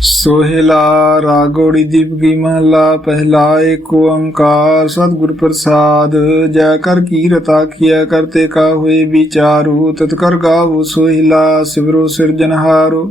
ਸੋਹਿਲਾ ਰਾਗੋੜੀ ਦੀਪਗੀ ਮਹਲਾ ਪਹਿਲਾ ਏਕ ਓੰਕਾਰ ਸਤਿਗੁਰ ਪ੍ਰਸਾਦ। ਜੈ ਕਰ ਕੀਰਤਾ ਕੀਆ ਕਰਤੇ ਕਾ ਹੋਏ ਵਿਚਾਰੂ, ਤਤ ਕਰ ਗਾਵੋ ਸੋਹਿਲਾ, ਸਿਵਰੋ ਸਿਰਜਨਹਾਰੋ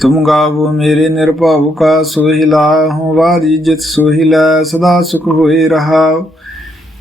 ਤੁਮ ਗਾਵੋ ਮੇਰੇ ਨਿਰਭਉ ਕਾ ਸੋਹਿਲਾ ਹੋ ਵਾਰੀ ਜਿਤ ਸੋਹਿਲਾ, ਸਦਾ ਸੁਖ ਹੋਏ ਰਹਾਉ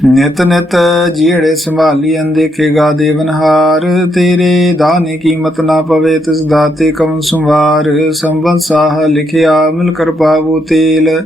ਨਿਤ ਨਿਤ ਜਿਹੜੇ ਸੰਭਾਲੀ ਅੰਦੇਖੇਗਾ ਦੇਵਨਹਾਰ ਤੇਰੇ ਦਾਨੇ ਕੀਮਤ ਨਾ ਪਵੇ, ਤਿਸ ਦਾਤੇ ਕਵਨ ਸੰਵਾਰ। ਸੰਬੰਧ ਸਾਹ ਲਿਖਿਆ, ਮਿਲ ਕਰ ਪਾਵੋ ਤੇਲ।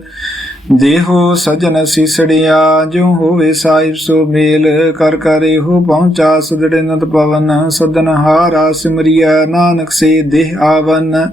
ਦੇਹੋ ਸਜਨ ਸਿਸੜਿਆ ਜੋ ਹੋਵੇ ਸਾਹਿਬ ਸੋ ਮੇਲ। ਕਰ ਕਰੇ ਹੋ ਪਹੁੰਚਾ ਸਦੜੇ ਨਤ ਪਵਨ, ਸਦਨ ਹਾਰਾ ਸਿਮਰਿਆ ਨਾਨਕ ਸੇ ਦੇਹ ਆਵਨ।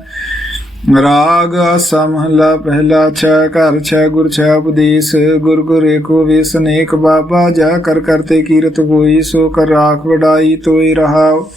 ਰਾਗ ਸਮਹਲਾ ਪਹਿਲਾ ਛ, ਘਰ ਛੈ, ਗੁਰ ਛ ਉਪਦੇਸ਼, ਗੁਰ ਗੁਰ ਏਕੋ ਵੇਸ ਅਨੇਕ ਬਾਬਾ ਜਾ ਕਰ ਕਰਤੇ ਕੀਰਤ ਹੋਈ, ਸੋ ਕਰ ਰਾਖ ਵਡਾਈ ਤੋਈ ਰਹਾਉ।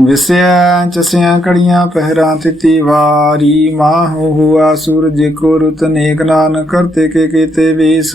ਵਿਸਿਆ ਚਸਿਆ ਕੜੀਆਂ ਪਹਿਰਾਂ ਤਿਤੀ ਵਾਰੀ ਮਾਹੁ ਹੁਆ ਸੂਰਜ ਕੋ ਰੁਤ ਨੇਕ ਨਾਨ ਕਰਤੇ ਕੇ ਕੀਤੇ ਵੇਸ।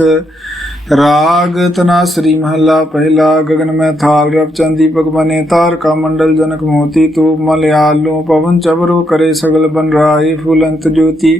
ਰਾਗ ਤਨਾਸਰੀ ਮਹੱਲਾ ਪਹਿਲਾ ਗਗਨ ਮੈਂ ਥਾਲ ਰਵ ਚੰਦੀ ਪਗਮਨੇ ਤਾਰਕਾ ਮੰਡਲ ਜਨਕ ਮੋਤੀ ਤੂਪ ਮਲਿਆਲੋ ਪਵਨ ਚਬਰੋ ਕਰੇ ਸਗਲ ਬਨ ਰਾਏ ਫੁਲੰਤ ਜੋਤੀ।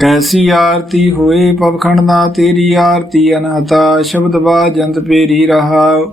ਕੈਸੀ ਆਰਤੀ ਹੋਏ ਪਵਖੰਡ ਨਾ ਤੇਰੀ ਆਰਤੀ ਅਨਹਤਾ ਸ਼ਬਦ ਬਾਜੰਤ ਪੇਰੀ ਰਹਾਉ।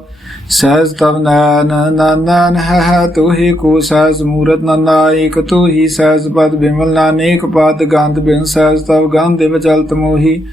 ਸਹਿਜ ਤਵ ਨੈਨ ਨੰਦਨ ਹੈ ਤੋਹੀ ਕੋ ਸਹਿਜ ਮੂਰਤ ਨੰਦਾਇਕ ਤੋਹੀ ਸਹਿਜ ਪਦ ਬਿਮਲ, ਨਾਨੇਕ ਪਦ ਗੰਧ ਬਿਨ ਸਹਿਜ ਤਵ ਗੰਧ ਵਿਚਲਤ ਮੋਹੀ।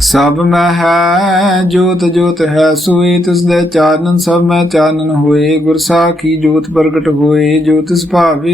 ਸਭ ਮੈਂ ਹੈ, ਜੋਤ ਜੋਤ ਹੈ ਸੋਈ ਤਿਸ ਦੇ ਚਾਨਨ ਸਭ ਮੈਂ ਚਾਨਨ ਹੋਏ। ਗੁਰਸਾਖੀ ਜੋਤ ਪ੍ਰਗਟ ਹੋਏ, ਜੋ ਤਿਸ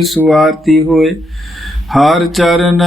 ਸੁਆਰਤੀ ਹੋਏ। ਹਰ ਚਰਨ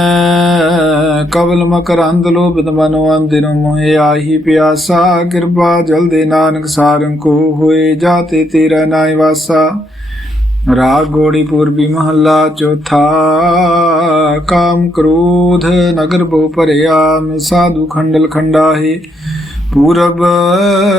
ਕਬਲ ਮਕਰੰਦ ਲੋਭਿਤ ਮਨ ਅੰਦਿਨ ਮੋਹਿ ਆਹੀ ਪਿਆਸਾ, ਕਿਰਪਾ ਜਲ ਦੇ ਨਾਨਕ ਸਾਰੰ ਕੋ ਹੋਏ ਜਾਤੇ ਤੇਰਾ ਨਾਇ ਵਾਸਾ। ਰਾਗ ਗੋੜੀ ਪੂਰਬੀ ਮਹੱਲਾ ਚੌਥਾ, ਕਾਮ ਕ੍ਰੋਧ ਨਗਰ ਬਹੁ ਭਰਿਆ ਮੈਂ ਸਾਧੂ ਖੰਡਲ ਖੰਡਾਹੀ। ਪੂਰਬ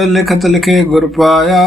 ਲਿਖਤ ਲਿਖੇ ਗੁਰ ਪਾਇਆ,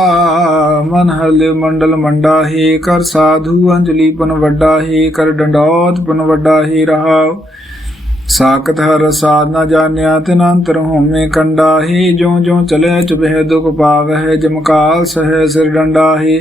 ਮਨ ਹਰਲਿ ਮੰਡਲ ਮੰਡਾਹੀ ਕਰ ਸਾਧੂ, ਅੰਜਲੀ ਪਨ ਵੱਡਾਹੀ ਕਰ ਡੰਡੌਤ ਪਨ ਵੱਡਾਹੀ ਰਹਾਉ। ਸਾਖਤ ਹਰ ਸਾਧ ਨਾ ਜਾਣਿਆ ਤਿਨ ਅੰਤਰ ਹੋਮੇ ਕੰਡਾਹੀ ਜੋ ਜੋ ਚਲੇ ਚੁਬਹਿ ਦੁਖ ਪਾਵਹਿ ਜਮਕਾਲ ਸਹਿ ਸਿਰ ਡੰਡਾਹੀ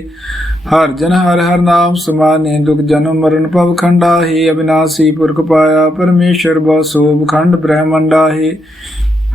ਹਰ ਜਨ ਹਰ ਹਰ ਨਾਮ ਸਮਾਨੇ, ਦੁਖ ਜਨਮ ਮਰਨ ਭਵ ਖੰਡਾਹੀ ਅਬਿਨਾਸੀ ਪੁਰਖ ਪਾਇਆ, ਪਰਮੇਸ਼ਰ ਬੋ ਸੋਭ ਖੰਡ ਬ੍ਰਹਮੰਡਾਹੀ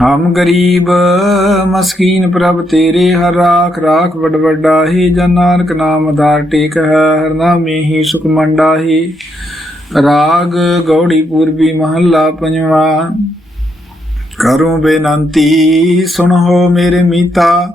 ਹਮ ਗਰੀਬ, ਮਸਕੀਨ ਪ੍ਰਭ ਤੇਰੇ ਹਰ ਰਾਖ ਰਾਖ ਵਡ ਵੱਡਾਹੀ ਜਨ ਨਾਨਕ ਨਾਮ ਆਧਾਰ ਟੇਕ ਹੈ, ਹਰ ਨਾਮੇ ਹੀ ਸੁਖ ਮੰਡਾਹੀ ਰਾਗ ਗੌੜੀ ਪੂਰਬੀ ਮਹੱਲਾ ਪੰਜਵਾ, ਕਰੂੰ ਬੇਨੰਤੀ, ਸੁਣੋ ਮੇਰੇ ਮੀਤਾ,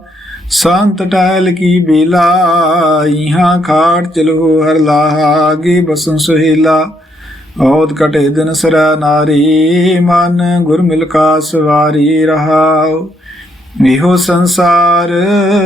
ਸੰਤ ਟਹਿਲ ਕੀ ਬੇਲਾ ਇਹਾਂ ਖਾੜ ਚਲੋ ਹਰ ਲਾਗੇ ਬਸਨ ਸੁਹੇਲਾ। ਔਦ ਕਟੇ ਦਿਨ ਸਰਾ ਨਾਰੀ, ਮਨ ਗੁਰ ਮਿਲ ਕਾ ਸਵਾਰੀ ਰਹਾਉ। ਇਹੋ ਸੰਸਾਰ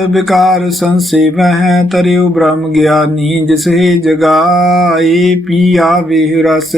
ਵਿਕਾਰ ਸੰਸੇਵ ਹੈ ਤਰਿਉ ਬ੍ਰਹਮ ਗਿਆਨੀ ਜਿਸੇ ਜਗਾਏ ਪੀ ਆਵੇ ਰਸ।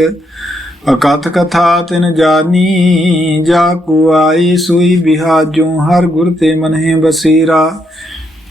ਅਕਥ ਕਥਾ ਤਿਨ ਜਾਨੀ, ਜਾ ਕੋ ਆਈ, ਸੋਈ ਬਿਹਾਜੋ ਹਰ ਗੁਰ ਤੇ ਮਨਹਿ ਬਸੀਰਾ।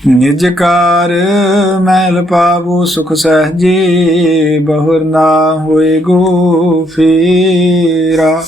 ਨਿਜ ਕਾਰ ਮੈਲ ਪਾਵੋ ਸੁਖ ਸਹਜੇ, ਬਹੁਰ ਨਾ ਹੋਏ ਗੋ ਫੇਰਾ।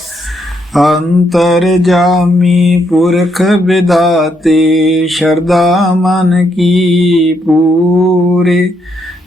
ਅੰਤਰ ਜਾਮੀ ਪੁਰਖ ਵਿਦਾਤੇ ਸ਼ਰਦਾ ਮਨ ਕੀ ਪੂਰੇ।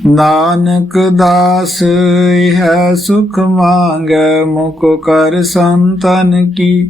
ਨਾਨਕ ਦਾਸ ਹੈ ਸੁਖ ਮੰਗੈ ਮੁਖ ਕਰ ਸੰਤਨ ਕੀ।